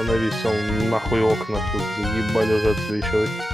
навесил нахуй окна тут заебали уже отсвечивать.